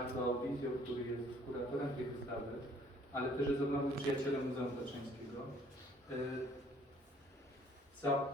Aldo Wizjo, który jest kuratorem tej wystawy, ale też jest ogromnym przyjacielem Muzeum Tatrzańskiego. E, no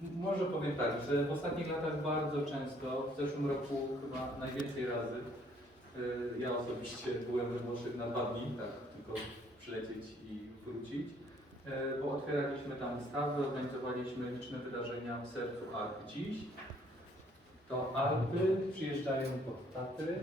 może powiem tak, że w ostatnich latach bardzo często, w zeszłym roku chyba najwięcej razy, e, ja osobiście byłem we Włoszech na dwa dni, tak tylko przylecieć i wrócić, e, bo otwieraliśmy tam wystawy, organizowaliśmy liczne wydarzenia w sercu Alp dziś. To Alpy przyjeżdżają pod Tatry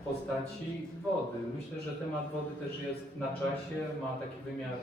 w postaci wody. Myślę, że temat wody też jest na czasie, ma taki wymiar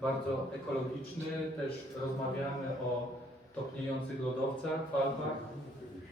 bardzo ekologiczny. Też rozmawiamy o topniejących lodowcach w Alpach.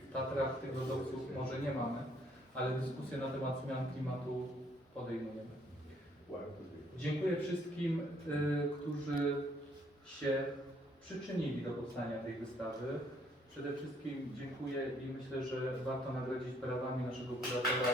W Tatrach tych lodowców może nie mamy, ale dyskusję na temat zmian klimatu podejmujemy. Dziękuję wszystkim, y, którzy się przyczynili do powstania tej wystawy. Przede wszystkim dziękuję i myślę, że warto nagrodzić brawami naszego kuratora.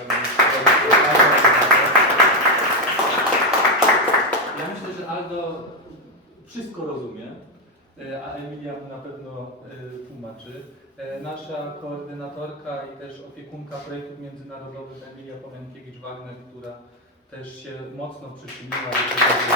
Ja myślę, że Aldo wszystko rozumie, y, a Emilia mu na pewno y, tłumaczy. E, Nasza koordynatorka i też opiekunka projektów międzynarodowych Emilia Pomenkiewicz-Wagner, która też się mocno przyczyniła do tego.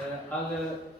E, Ale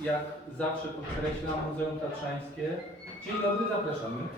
jak zawsze podkreślam, Muzeum Tatrzańskie. Dzień dobry, zapraszamy.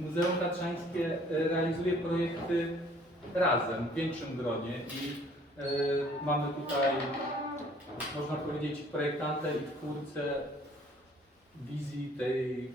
Muzeum Tatrzańskie e, realizuje projekty razem, w większym gronie i e, mamy tutaj, można powiedzieć, projektantę i twórcę wizji tej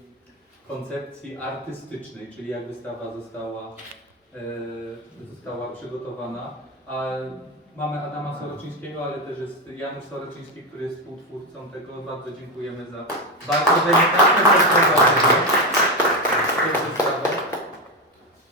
koncepcji artystycznej, czyli jak wystawa została, E, została przygotowana. A mamy Adama Soroczyńskiego, ale też jest Janusz Soroczyński, który jest współtwórcą tego. Bardzo dziękujemy za bardzo delikatne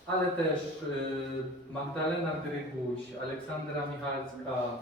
ale też e, Magdalena Dryguś, Aleksandra Michalska,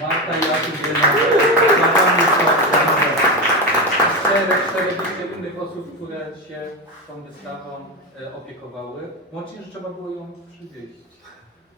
Marta Jakubina, 4-40 innych osób, które się tą wystawą e, opiekowały. Łącznie, że trzeba było ją przywieźć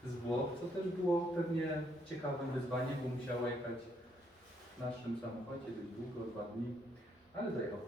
z Włoch, co też było pewnie ciekawym wyzwaniem, bo musiała jechać w naszym samochodzie dość długo, dwa dni, ale zajechał.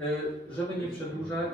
E, żeby nie przedłużać,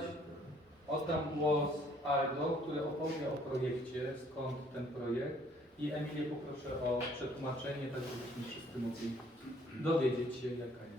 oddam głos Aldo, który opowie o projekcie, skąd ten projekt i Emilię poproszę o przetłumaczenie, tak żebyśmy wszyscy mogli dowiedzieć się, jaka jest.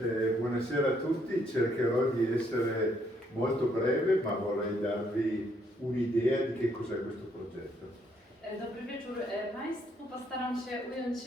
Eh, buonasera a tutti, cercherò di essere molto breve ma vorrei darvi un'idea di che cos'è questo progetto. Dobry wieczór Państwu. Postaram się ująć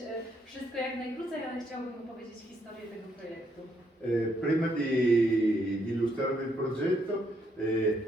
wszystko jak najkrócej, ale chciałbym opowiedzieć historię tego projektu. Eh, prima di, di illustrarvi il progetto eh,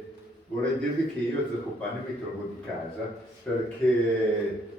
vorrei dirvi che io a Zakopane mi trovo di casa perché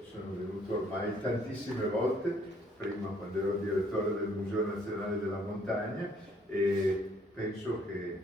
tantissime volte, prima quando ero direttore del Museo Nazionale della Montagna e penso che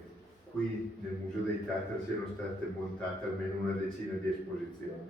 qui nel Museo dei Tatra siano state montate almeno una decina di esposizioni.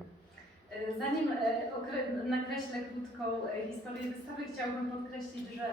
Zanim nakreślę krótką historię wystawy, chciałbym podkreślić, że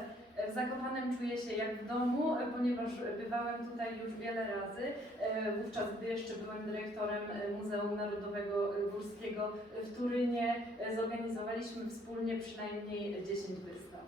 w Zakopanem czuję się jak w domu, ponieważ bywałem tutaj już wiele razy. E, Wówczas, gdy jeszcze byłem dyrektorem e, Muzeum Narodowego Górskiego w Turynie, e, zorganizowaliśmy wspólnie przynajmniej 10 wystaw.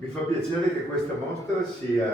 Mi fa piacere che questa mostra sia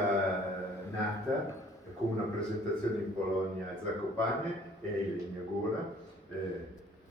nata con una presentazione in Polonia a Zakopane e a Ilegnagora. Eh,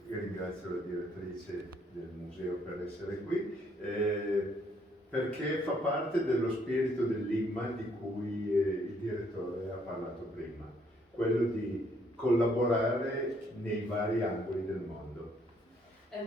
io ringrazio la direttrice del museo per essere qui, eh, perché fa parte dello spirito dell'IGMA di cui eh, il direttore ha parlato prima, quello di collaborare nei vari angoli del mondo.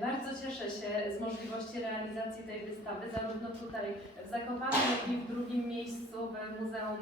Bardzo cieszę się z możliwości realizacji tej wystawy, zarówno tutaj w Zakopanem, jak i w drugim miejscu w Muzeum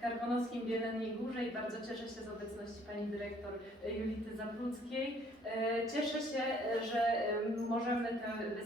Karkonoskim w Jeleniej Górze i bardzo cieszę się z obecności Pani Dyrektor Julity Zapluckiej. E, Cieszę się, że e, tę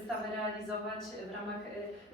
wystawę realizować w ramach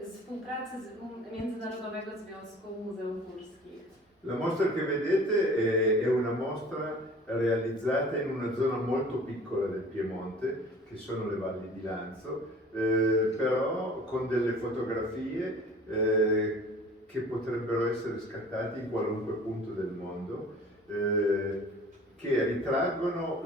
współpracy um, Międzynarodowego Związku Muzeum Górskich. La mostra che vedete è, è una mostra realizzata in una zona molto piccola del Piemonte, che sono le valli di Lanzo, eh, però con delle fotografie eh, che potrebbero essere scattate in qualunque punto del mondo, eh, che ritraggono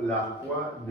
l'acqua,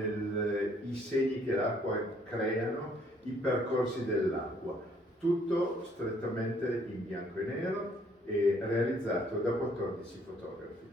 i segni che l'acqua creano, i percorsi dell'acqua. tutto strettamente in bianco e nero e realizzato da 14 fotografi.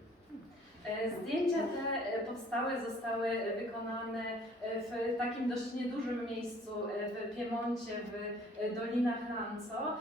E, Zdjęcia te e, powstałe, zostały wykonane e, w takim dość niedużym miejscu w Piemoncie, w Dolinach Ranco.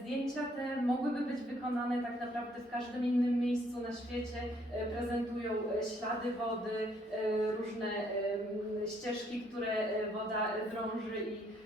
Zdjęcia te mogłyby być wykonane tak naprawdę w każdym innym miejscu na świecie. Prezentują ślady wody, różne ścieżki, które woda drąży i,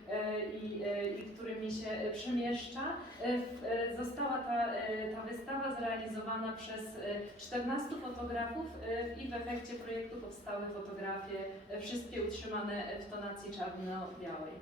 i, e, i którymi się e, przemieszcza. E, e, Została ta, e, ta wystawa zrealizowana przez e, 14 fotografów e, i w efekcie projektu powstały fotografie, e, wszystkie utrzymane w tonacji czarno-białej.